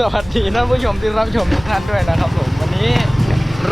สวัสดีท่านผู้ชมที่รับชมทุกท่านด้วยนะครับผมวันนี้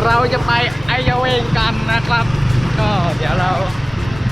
เราจะไปไอเยาเวงกันนะครับ ก็เดี๋ยวเรา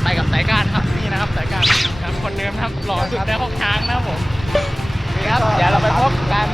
ไปกับสายการครับนี่นะครับสายการครับคนเดิมครับหล่อสุดในห้องช้างนะครับผมนี่ครับเดี๋ยวเราไปพบกัน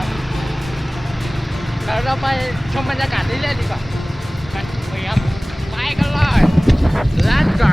แล้วเราไปชมบรรยากาศเรื่อยๆดีกว่ากันนี่ครับไปกันเลย Let's go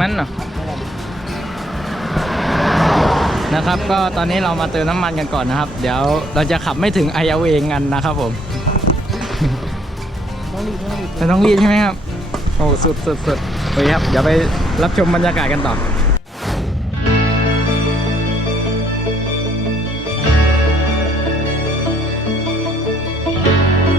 มันเหรอ นะครับ ก็ตอนนี้เรามาเติมน้ำมันกันก่อนนะครับ เดี๋ยวเราจะขับไม่ถึงไอเอาเองกันนะครับผมแต่ต้องรีบใช่ไหมครับ โอ้สุดสุดสุดโอเคครับ เดี๋ยวไปรับชมบรรยากาศกันต่อโอ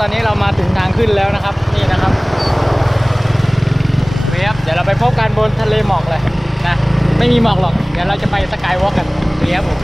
ตอนนี้เรามาถึงทางขึ้นแล้วนะครับ นี่นะครับเคครับเดี๋ยวเราไปพบกันบนทะเลหมอกเลยนะ ไม่มีหมอกหรอก เดี๋ยวเราจะไปสกายวอล์กกันเคครับผม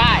ป้าย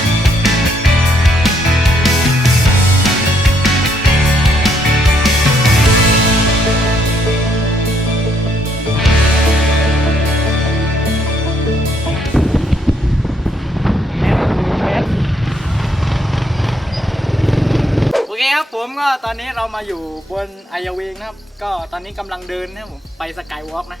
คครับผมก็ตอนนี้เรามาอยู่บนไอเยาเวงนะครับ ก็ตอนนี้กำลังเดินนะครับผมไปสกายวอล์กนะ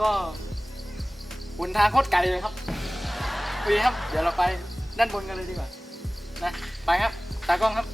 ก็บนทางโคตรไกลเลยครับโอเคครับ เดี๋ยวเราไปด้านบนกันเลยดีกว่านะไปครับ ตากล้องครับ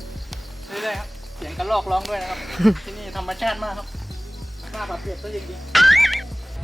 เรื่อยๆครับเสียงกระรอกร้องด้วยนะครับ ที่นี่ธรรมชาติมากครับมากกว่าเปรียบตัวจริง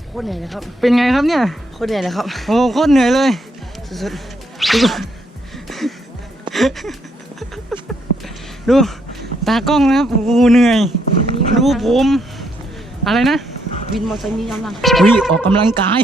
โคตรเหนื่อยเลยครับๆเป็นไงครับเนี่ยโคตรเหนื่อยเลยครับ โอ้โคตรเหนื่อยเลย สุดดู ตากล้องนะครับ โอ้โหเหนื่อย ดูผม อะไรนะๆวินมอเตอร์ไซค์มีกำลังวิออกกำลังกาย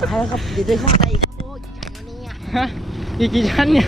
ตายแล้วครับเดี๋ยวเดินเข้ามาได้อีกโอ้ยฉันวันนี้อะฮะ อีกกี่ชั้นเนี่ย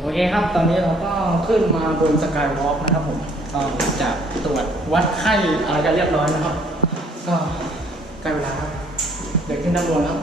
โอเคครับ ตอนนี้เราก็ขึ้นมาบนสกายวอล์กนะครับผมก็จะตรวจวัดไข้อะไรกันเรียบร้อยนะครับ ก็ใกล้เวลาครับ เดินขึ้นด้านบนแล้ว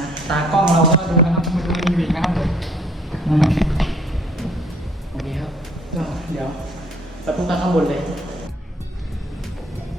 นะ ตากล้องเราก็ดูนะครับ ไม่ดูมีวิกนะครับผมอืม โอเคครับก็เดี๋ยวเราพุ่งไปข้างบนเลย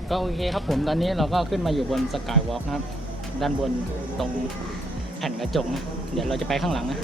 ก็โอเคครับผมตอนนี้เราก็ขึ้นมาอยู่บนสกายวอล์กนะครับ ด้านบนตรงแผ่นกระจกนะ เดี๋ยวเราจะไปข้างหลังนะ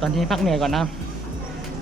ตอนนี้พักเหนื่อยก่อนนะ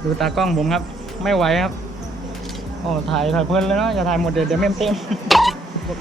ดูตากล้องผมครับ ไม่ไหวครับโอ้ถ่ายถ่ายเพลินเลยเนาะอย่าถ่ายหมดเดี๋ยวเดี๋ยวเมมเต็มครับ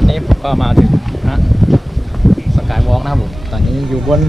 อนนี้ผมก็มาถึงนะสกายวอล์กนะครับผมตอนนี้อยู่บน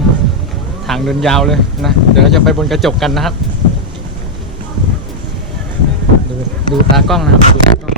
ทางเดินยาวเลยนะ เดี๋ยวเราจะไปบนกระจกกันนะครับ ดูดูตากล้องนะครับดูตากล้อง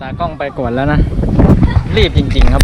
ตากล้องไปก่อนแล้วนะ รีบจริง ๆ ครับ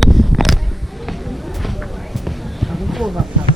พูดแบบครับ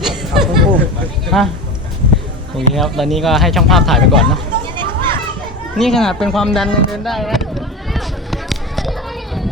พูดฮะโอเคครับตอนนี้ก็ให้ช่างภาพถ่ายไปก่อนเนาะนี่ขนาดเป็นความดันยังเดินได้นะ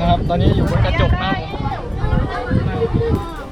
นะครับ ตอนนี้อยู่บนกระจกนะ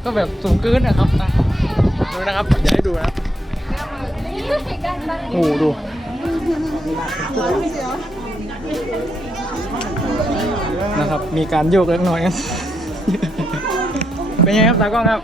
ก็แบบสูงเกินนะครับนะดูนะครับเดี๋ยวให้ดูนะครับโอ้โหดูนะครับ มีการโยกเล็กน้อย เป็นไงครับตากล้องครับ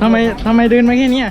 ทำไมทำไมเดินมาแค่เนี้ย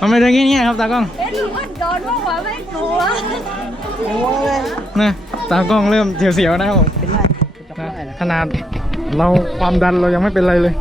ทำไมเดินแค่เนี้ยครับตากล้องเอ๊ะหนูมันโดนว่าหัวไม่กลัวโอ้ยนะตากล้องเริ่มเสียวๆนะครับผมเป็นไรจะนะได้เหรอขนาด เราความดันเรายังไม่เป็นไรเลย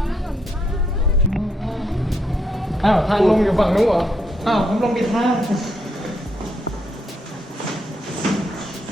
อ้าวทางลงอยู่ฝั่งนู้นเหรอ อ้าวผมลงผิดทาง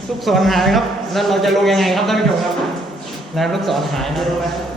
ลูกศรหายครับ แล้วเราจะลงยังไงครับท่านผู้ชมครับแล้วลูกศรหายนะ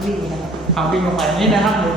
วิ่งนะครับเอาวิ่งลงไปนี่นะครับผม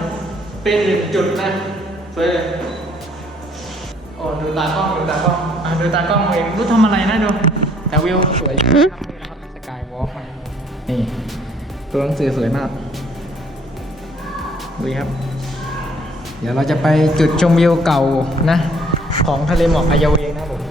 เป็นหนึ่งจุดนะสวยเลยดูตากล้องดูตากล้องอะดูตากล้องเองรู้ทำอะไรนะดูแต่วิวสวยครับนี่นะครับสกายวอล์กนี่ ตัวหนังสือสวยมากดูครับ เดี๋ยวเราจะไปจุดชมวิวเก่านะ ของทะเลหมอกอายาเวงนะครับผม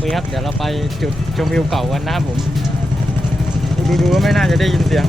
ดูครับ เดี๋ยวเราไปจุดชมวิวเก่ากันนะครับผม ดูดูๆก็ไม่น่าจะได้ยินเสียง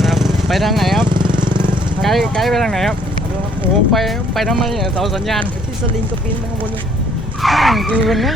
นะครับ ไปทางไหนครับ ไกด์ไกด์ไปทางไหนครับ โอ้โหไปไปทำไมเนี่ยเสาสัญญาณ ที่สลิงก็ปีนมาข้างบนเลยข้างคืนนี่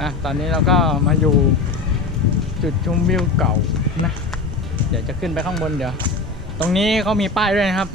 นะตอนนี้เราก็มาอยู่ จุดชมวิวเก่านะ เดี๋ยวจะขึ้นไปข้างบนเดี๋ยว ตรงนี้เขามีป้ายด้วยนะครับ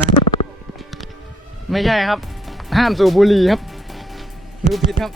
นะไม่ใช่ครับ ห้ามสูบบุหรี่ครับ ดูผิดครับ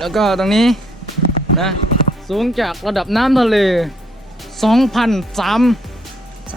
แล้วก็ตรงนี้นะ สูงจากระดับน้ำทะเล2,003สาม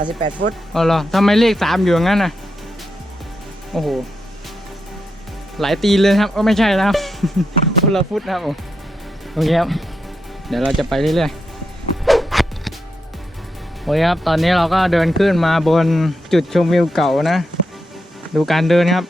สิบแปดฟุตอ๋อเหรอทำไมเลขสามอยู่อย่างนั้นน่ะ โอ้โห หลายตีนเลยนะครับ ก็ไม่ใช่นะครับ คนละฟุตนะครับผมโอเคครับ เดี๋ยวเราจะไปเรื่อยๆ โอเคครับ ตอนนี้เราก็เดินขึ้นมาบนจุดชมวิวเก่านะ ดูการเดินครับ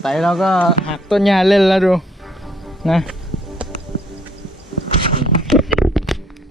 ไต่เราก็หักต้นหญ้าเล่นแล้วดูนะ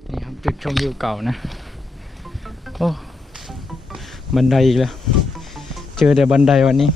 นี่ครับจุดชมวิวเก่านะ โอ้ บันไดอีกแล้ว เจอแต่บันไดวันนี้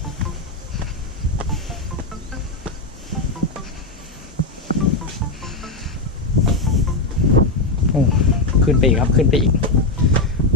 ขึ้นไปอีกครับ ขึ้นไปอีก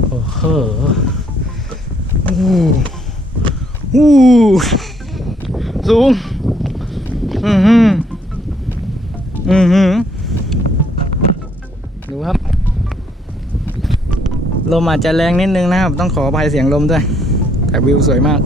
โอ้โหอู้อู้สูง อือหือ อือหือ ดูครับ ลมอาจจะแรงนิดนึงนะครับ ต้องขออภัยเสียงลมด้วย แต่วิวสวยมาก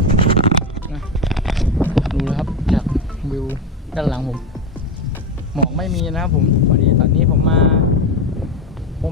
ดูนะครับ จากวิวด้านหลังผม หมอกไม่มีนะครับผมพอดีตอนนี้ผมมา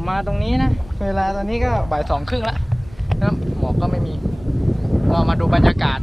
มาตรงนี้นะ เวลาตอนนี้ก็บ่ายสองครึ่งแล้วนะหมอกก็ไม่มีก็มาดูบรรยากาศ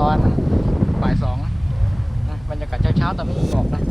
ตอนบ่ายสองนะบรรยากาศเช้าๆแต่ไม่มีหมอกนะ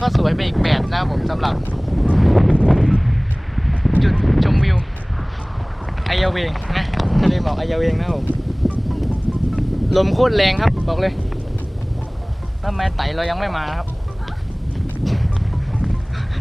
ก็สวยไปอีกแบบนะผมสำหรับ จุดชมวิวไอยาเวงนะทะเลหมอกไอยาเวงนะผมลมโคตรแรงครับ บอกเลยถ้าแม่ไตเรายังไม่มาครับ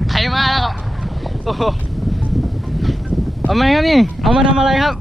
ไถมาแล้วครับ โอ้ โหเอาไหมครับนี่ เอามาทำอะไรครับ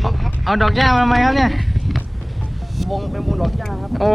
เอาเอาดอกหญ้ามาทำไมครับเนี่ยวงเป็นมูลดอกหญ้าครับ โอ้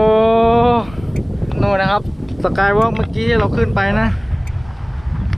นู่นนะครับ สกายวอล์กเมื่อกี้ที่เราขึ้นไปนะ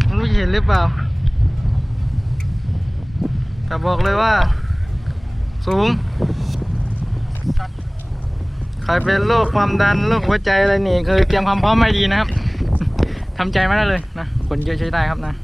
ไมันรู้จะเห็นหรือเปล่า แต่บอกเลยว่า สูง ใครเป็นโรคความดันโรคหัวใจอะไรนี่คือเตรียมความพร้อมไม่ดีนะครับทำใจไม่ได้เลยนะ คนเยอะใช้ได้ครับนะ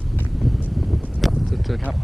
สุดๆครับ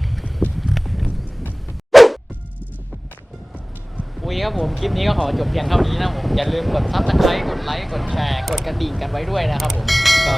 อุ้ยครับผม คลิปนี้ก็ขอจบเพียงเท่านี้นะผม อย่าลืมกดซับสไครต์กดไลค์ กดแชร์ กดกระดิ่งกันไว้ด้วยนะครับผม ก็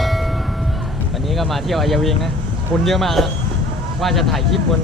วันนี้ก็มาเที่ยวอายาเวงนะ คนเยอะมากนะว่าจะถ่ายคลิปบน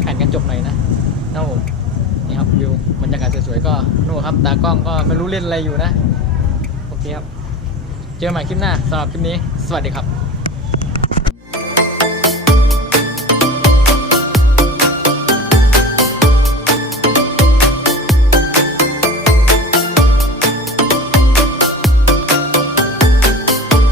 แผ่นกันจบหน่อยนะนะผมนี่ครับวิวบรรยากาศสวยๆก็นู่นครับ ตากล้องก็ไม่รู้เล่นอะไรอยู่นะ โอเคครับ เจอใหม่คลิปหน้าสำหรับคลิปนี้ สวัสดีครับ